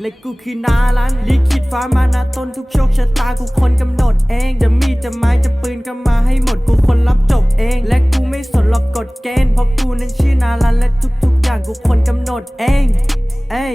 และกูคือนาลันลิขิตฟ้ามานาต้นทุกโชคชะตากูคนกำหนดเอง จะมีจะไม้จะปืนก็มาให้หมดกูคนรับจบเอง และกูไม่สนหรอกกฎเกณฑ์เพราะกูนั้นชื่อนาลันและทุกๆ อย่างกูคนกำหนดเองเอ้ย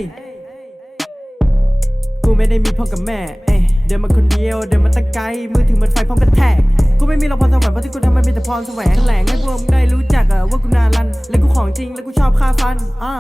กูไม่ได้มีพ่อกับแม่ เอ้ยเดินมาคนเดียว เดินมาตั้งไกล มือถือมันไฟพร้อมกระแทก กูไม่มีรอกพรสวรรค์เพราะที่กูทำมันมีแต่พรแสวงแถลงให้พวกมึงได้รู้จักอะว่ากูนารัน และกูของจริง และกูชอบฆ่าฟัน อ่า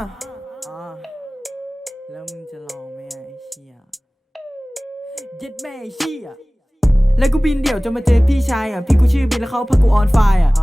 อ่าแล้วมึง เย็ดแม่เชี่ยแล้วกูบินเดี่ยวจนมาเจอพี่ชายอะ พี่กูชื่อบินแล้วเขาพักกูออนไฟอะ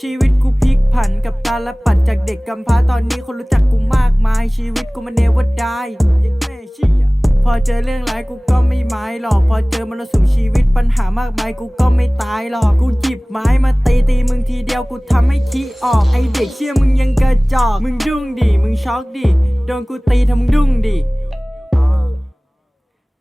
ชีวิตกูพลิกผันกับตาและปัดจากเด็กกำพร้าตอนนี้คนรู้จักกูมากมาย ชีวิตกูมันเนวดายยังแม่ชี้อะพอเจอเรื่องร้ายกูก็ไม่ไม้หรอก พอเจอมรสุมชีวิตปัญหามากมายกูก็ไม่ตายหรอก กูหยิบไม้มาตีตีมึงทีเดียวกูทำให้ขี้ออก ไอเด็กเชี่ยมึงยังกระจอก มึงดุ้งดิ มึงช็อกดิ โดนกูตีทำมึงดุ้งดิ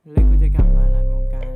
แล้วกูจะกลับมาลันวงการ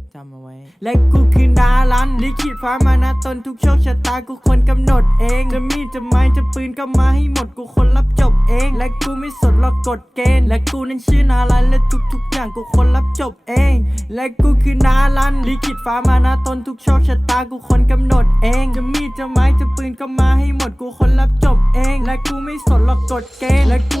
จำเอาไว้ และกูคือนาลันลิขิตฟ้ามานะตนทุกโชคชะตากูคนกำหนดเอง จะมีดจะไม้จะปืนก็มาให้หมดกูคนรับจบเอง และกูไม่สนหรอกกฎเกณฑ์ และกูนั้นชื่อนาลันและทุกๆอย่างกูคนรับจบเอง และกูคือนาลันลิขิตฟ้ามานะตนทุกโชคชะตากูคนกำหนดเอง จะมีดจะไม้จะปืนก็มาให้หมดกูคนรับจบเอง และกูไม่สนหรอกกฎเกณฑ์ และกู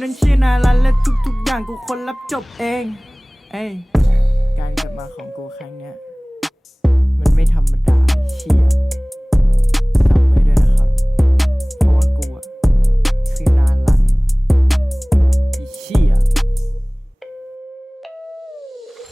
นั้นชื่อนาลันและทุกๆอย่างกูคนรับจบเอง เอ้ย การกลับมาของกูครั้งเนี้ย มันไม่ธรรมดาเชียจำไว้ด้วยนะครับ เพราะว่ากูอะคือนาลันอีเชีย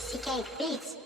CK Beats.